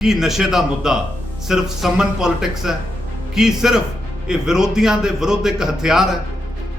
ਕੀ ਨਸ਼ੇ ਦਾ ਮੁੱਦਾ ਸਿਰਫ ਸਮਨ ਪੋਲਿਟਿਕਸ ਹੈ? ਕੀ ਸਿਰਫ ਇਹ ਵਿਰੋਧੀਆਂ ਦੇ ਵਿਰੁੱਧ ਇੱਕ ਹਥਿਆਰ ਹੈ?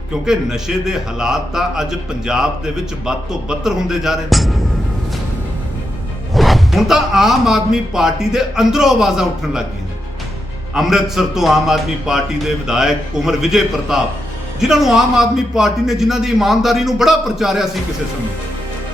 ਕਿਉਂਕਿ ਨਸ਼ੇ ਦੇ ਹਾਲਾਤ ਤਾਂ ਅੱਜ ਪੰਜਾਬ ਦੇ ਵਿੱਚ ਵੱਧ ਤੋਂ ਬੱਤਰ ਹੁੰਦੇ ਜਾ ਰਹੇ ਨੇ। ਹੁਣ ਤਾਂ ਆਮ ਆਦਮੀ ਪਾਰਟੀ ਦੇ ਅੰਦਰੋਂ ਆਵਾਜ਼ਾਂ ਉੱਠਣ ਲੱਗ ਗਈਆਂ ਅੰਮ੍ਰਿਤਸਰ ਤੋਂ ਆਮ ਆਦਮੀ ਪਾਰਟੀ ਦੇ ਵਿਧਾਇਕ ਕੁਮਰ ਵਿਜੇ ਪ੍ਰਤਾਪ, ਜਿਨ੍ਹਾਂ ਨੂੰ ਆਮ ਆਦਮੀ ਪਾਰਟੀ ਨੇ ਜਿਨ੍ਹਾਂ ਦੀ ਇਮਾਨਦਾਰੀ ਨੂੰ ਬੜਾ ਪ੍ਰਚਾਰਿਆ ਸੀ ਕਿਸੇ ਸਮੇਂ,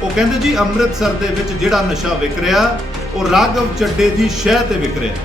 ਉਹ ਕਹਿੰਦੇ ਜੀ ਅੰਮ੍ਰਿਤਸਰ ਦੇ ਵਿੱਚ ਜਿਹੜਾ ਨਸ਼ਾ ਵਿਕ ਰਿਹਾ ਉਹ ਰਾਘਵ ਚੱਡੇ ਦੀ ਸ਼ਹਿ ਤੇ ਵਿਕ ਰਿਹਾ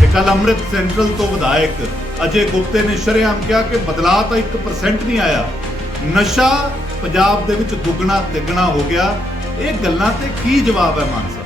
ਤੇ ਕੱਲ ਅੰਮ੍ਰਿਤ ਸੈਂਟਰਲ ਤੋਂ ਵਿਧਾਇਕ ਅਜੇ ਗੁਪਤੇ ਨੇ ਸ਼ਰੇਆਮ ਕਿਹਾ ਕਿ ਬਦਲਾਅ ਤਾਂ 1% ਨਹੀਂ ਆਇਆ। ਨਸ਼ਾ ਪੰਜਾਬ ਦੇ ਵਿੱਚ ਦੁੱਗਣਾ ਤਿੱਗਣਾ ਹੋ ਗਿਆ। ਇਹ ਗੱਲਾਂ ਤੇ ਕੀ ਜਵਾਬ ਹੈ ਮਾਨਸਾ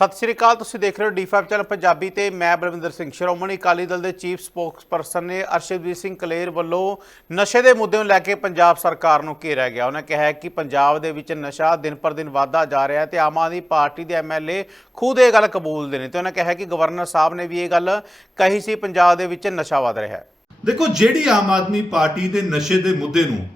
ਸਤਿ ਸ਼੍ਰੀ ਅਕਾਲ, ਤੁਸੀਂ ਦੇਖ ਰਹੇ ਹੋ ਡੀ5 ਚੈਨਲ ਪੰਜਾਬੀ ਤੇ ਮੈਂ ਬਲਵਿੰਦਰ ਸਿੰਘ ਸ਼੍ਰੋਮਣੀ ਅਕਾਲੀ ਦਲ ਦੇ ਚੀਫ ਸਪੋਕਸਪਰਸਨ ਨੇ ਅਰਸ਼ਦੀਪ ਸਿੰਘ ਕਲੇਰ ਵੱਲੋਂ ਨਸ਼ੇ ਦੇ ਮੁੱਦੇ ਨੂੰ ਲੈ ਕੇ ਪੰਜਾਬ ਸਰਕਾਰ ਨੂੰ ਘੇਰਿਆ ਗਿਆ। ਉਹਨਾਂ ਕਿਹਾ ਕਿ ਪੰਜਾਬ ਦੇ ਵਿੱਚ ਨਸ਼ਾ ਦਿਨ ਪਰ ਦਿਨ ਵਧਦਾ ਜਾ ਰਿਹਾ ਹੈ ਤੇ ਆਮ ਆਦਮੀ ਪਾਰਟੀ ਦੇ ਐਮਐਲਏ ਖੁਦ ਇਹ ਗੱਲ ਕਬੂਲਦੇ ਨੇ ਤੇ ਉਹਨਾਂ ਕਿਹਾ ਕਿ ਗਵਰਨਰ ਸਾਹਿਬ ਨੇ ਵੀ ਇਹ ਗੱਲ ਕਹੀ ਸੀ, ਪੰਜਾਬ ਦੇ ਵਿੱਚ ਨਸ਼ਾ ਵਧ ਰਿਹਾ ਹੈ। ਦੇਖੋ, ਜਿਹੜੀ ਆਮ ਆਦਮੀ ਪਾਰਟੀ ਦੇ ਨਸ਼ੇ ਦੇ ਮੁੱਦੇ ਨੂੰ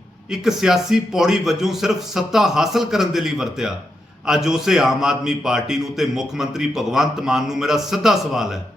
ਇੱਕ ਸਿਆਸੀ ਪੌੜੀ ਵਜੋਂ ਸਿਰਫ ਸੱਤਾ ਹਾਸਲ ਕਰਨ ਦੇ ਲਈ ਵਰਤਿਆ ਅੱਜ ਉਸੇ ਆਮ ਆਦਮੀ ਪਾਰਟੀ ਨੂੰ ਤੇ ਮੁੱਖ ਮੰਤਰੀ ਭਗਵੰਤ ਮਾਨ ਨੂੰ ਮੇਰਾ ਸਿੱਧਾ ਸਵਾਲ ਹੈ,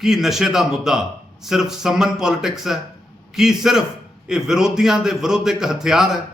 ਕੀ ਨਸ਼ੇ ਦਾ ਮੁੱਦਾ ਸਿਰਫ ਸਮਨ ਪੋਲਿਟਿਕਸ ਹੈ? ਕੀ ਸਿਰਫ ਇਹ ਵਿਰੋਧੀਆਂ ਦੇ ਵਿਰੁੱਧ ਇੱਕ ਹਥਿਆਰ ਹੈ?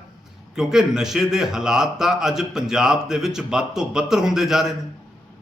ਕਿਉਂਕਿ ਨਸ਼ੇ ਦੇ ਹਾਲਾਤ ਤਾਂ ਅੱਜ ਪੰਜਾਬ ਦੇ ਵਿੱਚ ਵੱਧ ਤੋਂ ਬੱਤਰ ਹੁੰਦੇ ਜਾ ਰਹੇ ਨੇ।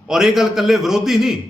ਔਰ ਇਹ ਗੱਲ ਇਕੱਲੇ ਵਿਰੋਧੀ ਨਹੀਂ,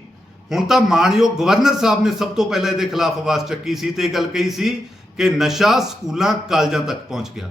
ਹੁਣ ਤਾਂ ਮਾਨਯੋਗ ਗਵਰਨਰ ਸਾਹਿਬ ਨੇ ਸਭ ਤੋਂ ਪਹਿਲਾਂ ਇਹਦੇ ਖਿਲਾਫ ਆਵਾਜ਼ ਚੱਕੀ ਸੀ ਤੇ ਇਹ ਗੱਲ ਕਹੀ ਸੀ ਕਿ ਨਸ਼ਾ ਸਕੂਲਾਂ, ਕਾਲਜਾਂ ਤੱਕ ਪਹੁੰਚ ਗਿਆ।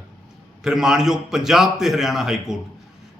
ਫਿਰ ਮਾਨਯੋਗ ਪੰਜਾਬ ਤੇ ਹਰਿਆਣਾ ਹਾਈ ਕੋਰਟ।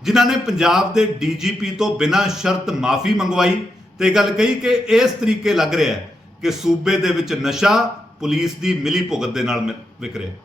ਜਿਨ੍ਹਾਂ ਨੇ ਪੰਜਾਬ ਦੇ ਡੀਜੀਪੀ ਤੋਂ ਬਿਨਾਂ ਸ਼ਰਤ ਮਾਫੀ ਮੰਗਵਾਈ ਤੇ ਇਹ ਗੱਲ ਕਹੀ ਕਿ ਇਸ ਤਰੀਕੇ ਲੱਗ ਰਿਹਾ ਹੈ ਕਿ ਸੂਬੇ ਦੇ ਵਿੱਚ ਨਸ਼ਾ ਪੁਲਿਸ ਦੀ ਮਿਲੀ ਭੁਗਤ ਦੇ ਨਾਲ ਮਿ- ਵਿਕ ਰਿਹਾ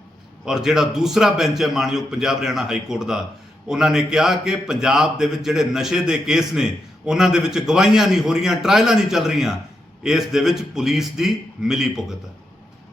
ਔਰ ਜਿਹੜਾ ਦੂਸਰਾ ਬੈਂਚ ਹੈ ਮਾਨਯੋਗ ਪੰਜਾਬ ਹਰਿਆਣਾ ਹਾਈ ਕੋਰਟ ਦਾ, ਉਹਨਾਂ ਨੇ ਕਿਹਾ ਕਿ ਪੰਜਾਬ ਦੇ ਵਿੱਚ ਜਿਹੜੇ ਨਸ਼ੇ ਦੇ ਕੇਸ ਨੇ, ਉਹਨਾਂ ਦੇ ਵਿੱਚ ਗਵਾਹੀਆਂ ਨਹੀਂ ਹੋ ਰਹੀਆਂ, ਟ੍ਰਾਇਲਾਂ ਨਹੀਂ ਚੱਲ ਰਹੀਆਂ, ਇਸ ਦੇ ਵਿੱਚ ਪੁਲਿਸ ਦੀ ਮਿਲੀ ਭੁਗਤ ਹੈ।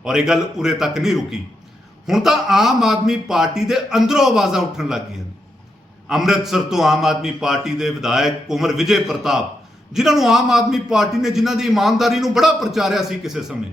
ਔਰ ਇਹ ਗੱਲ ਉਰੇ ਤੱਕ ਨਹੀਂ ਰੁਕੀ। ਹੁਣ ਤਾਂ ਆਮ ਆਦਮੀ ਪਾਰਟੀ ਦੇ ਅੰਦਰੋਂ ਆਵਾਜ਼ਾਂ ਉੱਠਣ ਲੱਗ ਗਈਆਂ ਅੰਮ੍ਰਿਤਸਰ ਤੋਂ ਆਮ ਆਦਮੀ ਪਾਰਟੀ ਦੇ ਵਿਧਾਇਕ ਕੁਮਰ ਵਿਜੇ ਪ੍ਰਤਾਪ, ਜਿਨ੍ਹਾਂ ਨੂੰ ਆਮ ਆਦਮੀ ਪਾਰਟੀ ਨੇ ਜਿਨ੍ਹਾਂ ਦੀ ਇਮਾਨਦਾਰੀ ਨੂੰ ਬੜਾ ਪ੍ਰਚਾਰਿਆ ਸੀ ਕਿਸੇ ਸਮੇਂ।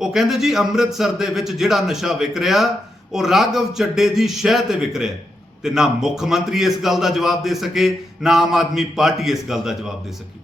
ਉਹ ਕਹਿੰਦੇ ਜੀ, ਅੰਮ੍ਰਿਤਸਰ ਦੇ ਵਿੱਚ ਜਿਹੜਾ ਨਸ਼ਾ ਵਿਕ ਰਿਹਾ, ਉਹ ਰਾਘਵ ਚੱਡੇ ਦੀ ਸ਼ਹਿ ਤੇ ਵਿਕ ਰਿਹਾ। ਤੇ ਨਾ ਮੁੱਖ ਮੰਤਰੀ ਇਸ ਗੱਲ ਦਾ ਜਵਾਬ ਦੇ ਸਕੇ, ਨਾ ਆਮ ਆਦਮੀ ਪਾਰਟੀ ਇਸ ਗੱਲ ਦਾ ਜਵਾਬ ਦੇ ਸਕੀ।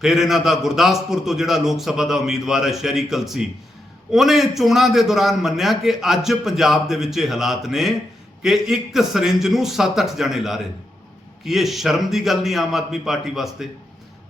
ਫਿਰ ਇਹਨਾਂ ਦਾ ਗੁਰਦਾਸਪੁਰ ਤੋਂ ਜਿਹੜਾ ਲੋਕ ਸਭਾ ਦਾ ਉਮੀਦਵਾਰ ਹੈ, ਸ਼ਹਿਰੀ ਕਲਸੀ, ਉਹਨੇ ਚੋਣਾਂ ਦੇ ਦੌਰਾਨ ਮੰਨਿਆ ਕਿ ਅੱਜ ਪੰਜਾਬ ਦੇ ਵਿੱਚ ਇਹ ਹਾਲਾਤ ਨੇ ਕਿ ਇੱਕ ਸਰਿੰਜ ਨੂੰ 7-8 ਜਾਣੇ ਲਾ ਰਹੇ ਨੇ। ਕੀ ਇਹ ਸ਼ਰਮ ਦੀ ਗੱਲ ਨਹੀਂ ਆਮ ਆਦਮੀ ਪਾਰਟੀ ਵਾਸਤੇ?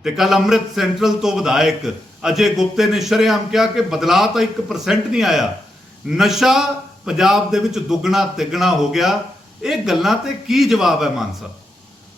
ਤੇ ਕੱਲ ਅੰਮ੍ਰਿਤ ਸੈਂਟਰਲ ਤੋਂ ਵਿਧਾਇਕ ਅਜੇ ਗੁਪਤੇ ਨੇ ਸ਼ਰੇਆਮ ਕਿਹਾ ਕਿ ਬਦਲਾਅ ਤਾਂ 1% ਨਹੀਂ ਆਇਆ। ਨਸ਼ਾ ਪੰਜਾਬ ਦੇ ਵਿੱਚ ਦੁੱਗਣਾ, ਤਿੱਗਣਾ ਹੋ ਗਿਆ। ਇਹ ਗੱਲਾਂ ਤੇ ਕੀ ਜਵਾਬ ਹੈ ਮਾਨ ਸਾਹਿਬ?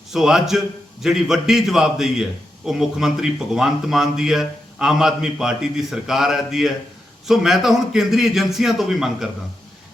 ਸੋ ਅੱਜ ਜਿਹੜੀ ਵੱਡੀ ਜਵਾਬਦੇਹੀ ਹੈ, ਉਹ ਮੁੱਖ ਮੰਤਰੀ ਭਗਵੰਤ ਮਾਨ ਦੀ ਹੈ, ਆਮ ਆਦਮੀ ਪਾਰਟੀ ਦੀ ਸਰਕਾਰ ਹੈ ਦੀ ਹੈ। ਸੋ ਮੈਂ ਤਾਂ ਹੁਣ ਕੇਂਦਰੀ ਏਜੰਸੀਆਂ ਤੋਂ ਵੀ ਮੰਗ ਕਰਦਾ।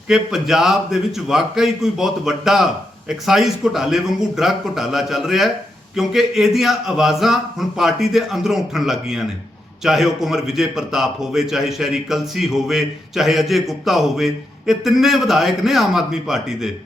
ਕਿ ਪੰਜਾਬ ਦੇ ਵਿੱਚ ਵਾਕਈ ਕੋਈ ਬਹੁਤ ਵੱਡਾ ਐਕਸਾਈਜ਼ ਘੁਟਾਲੇ ਵਾਂਗੂ ਡਰੱਗ ਘੁਟਾਲਾ ਚੱਲ ਰਿਹਾ ਹੈ, ਕਿਉਂਕਿ ਇਹਦੀਆਂ ਆਵਾਜ਼ਾਂ ਹੁਣ ਪਾਰਟੀ ਦੇ ਅੰਦਰੋਂ ਉੱਠਣ ਲੱਗੀਆਂ ਨੇ। ਚਾਹੇ ਉਹ ਕੁਮਰ ਵਿਜੇ ਪ੍ਰਤਾਪ ਹੋਵੇ, ਚਾਹੇ ਸ਼ਹਿਰੀ ਕਲਸੀ ਹੋਵੇ, ਚਾਹੇ ਅਜੇ ਗੁਪਤਾ ਹੋਵੇ, ਇਹ ਤਿੰਨੇ ਵਿਧਾਇਕ ਨੇ ਆਮ ਆਦਮੀ ਪਾਰਟੀ ਦੇ।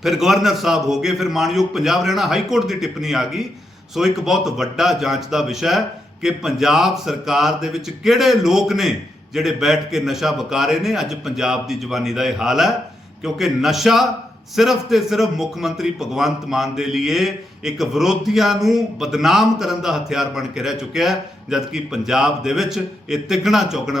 ਫਿਰ ਗਵਰਨਰ ਸਾਹਿਬ ਹੋ ਗਏ, ਫਿਰ ਮਾਨਯੋਗ ਪੰਜਾਬ ਹਰਿਆਣਾ ਹਾਈ ਕੋਰਟ ਦੀ ਟਿੱਪਣੀ ਆ ਗਈ। ਸੋ ਇੱਕ ਬਹੁਤ ਵੱਡਾ ਜਾਂਚ ਦਾ ਵਿਸ਼ਾ ਹੈ ਕਿ ਪੰਜਾਬ ਸਰਕਾਰ ਦੇ ਵਿੱਚ ਕਿਹੜੇ ਲੋਕ ਨੇ ਜਿਹੜੇ ਬੈਠ ਕੇ ਨਸ਼ਾ ਵਕਾ ਰਹੇ ਨੇ, ਅੱਜ ਪੰਜਾਬ ਦੀ ਜਵਾਨੀ ਦਾ ਇਹ ਹਾਲ ਹੈ, ਕਿਉਂਕਿ ਨਸ਼ਾ ਸਿਰਫ ਤੇ ਸਿਰਫ ਮੁੱਖ ਮੰਤਰੀ ਭਗਵੰਤ ਮਾਨ ਦੇ ਲਈ ਇੱਕ ਵਿਰੋਧੀਆਂ ਨੂੰ ਬਦਨਾਮ ਕਰਨ ਦਾ ਹਥਿਆਰ ਬਣ ਕੇ ਰਹਿ ਚੁੱਕਿਆ ਹੈ, ਜਦਕਿ ਪੰਜਾਬ ਦੇ ਵਿੱਚ ਇਹ ਤਿੱਗਣਾ ਚੌਗਣਾ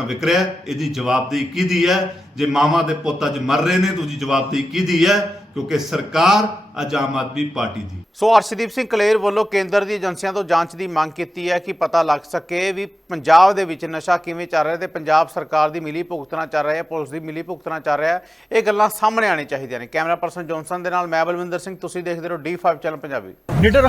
ਵਿਕ ਰਿਹਾ ਇਹਦੀ ਜਵਾਬਦੇਹੀ ਕਿਹਦੀ ਹੈ? ਜੇ ਮਾਵਾਂ ਦੇ ਪੁੱਤ ਅੱਜ ਮਰ ਰਹੇ ਨੇ, ਤਾਂ ਉਹਦੀ ਜਵਾਬਦੇਹੀ ਕਿਹਦੀ ਹੈ? ਕਿਉਂਕਿ ਸਰਕਾਰ ਅੱਜ ਆਮ ਆਦਮੀ ਪਾਰਟੀ ਦੀ। ਸੋ ਅਰਸ਼ਦੀਪ ਸਿੰਘ ਕਲੇਰ ਵੱਲੋਂ ਕੇਂਦਰ ਦੀ ਏਜੰਸੀਆਂ ਤੋਂ ਜਾਂਚ ਦੀ ਮੰਗ ਕੀਤੀ ਹੈ ਕਿ ਪਤਾ ਲੱਗ ਸਕੇ ਵੀ ਪੰਜਾਬ ਦੇ ਵਿੱਚ ਨਸ਼ਾ ਕਿਵੇਂ ਚੱਲ ਰਿਹਾ ਤੇ ਪੰਜਾਬ ਸਰਕਾਰ ਦੀ ਮਿਲੀ ਭੁਗਤਣਾ ਚੱਲ ਰਹੀ ਹੈ ਪੁਲਿਸ ਦੀ ਮਿਲੀ ਭੁਗਤਣਾ ਚੱਲ ਰਿਹਾ। ਹੈ ਇਹ ਗੱਲਾਂ ਸਾਹਮਣੇ ਆਣੀ ਚਾਹੀਦੀਆਂ ਨੇ। ਕੈਮਰਾ ਪਰਸਨ ਜੌਨਸਨ ਦੇ ਨਾਲ ਮੈਂ ਬਲਵਿੰਦਰ ਸਿੰਘ ਤੁਸੀਂ ਦੇਖਦੇ ਰਹੋ D5 ਚੈਨਲ ਪੰਜਾਬੀ। ਨਿਡਰ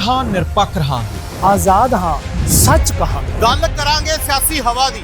ਹਾਂ ਨਿਰਪੱਖ ਰਹਾਂਗੇ। ਆਜ਼ਾਦ ਹਾਂ ਸੱਚ ਕਹਾਂ ਗੱਲ ਕਰਾਂਗੇ ਸਿਆਸੀ ਹਵਾ ਦੀ।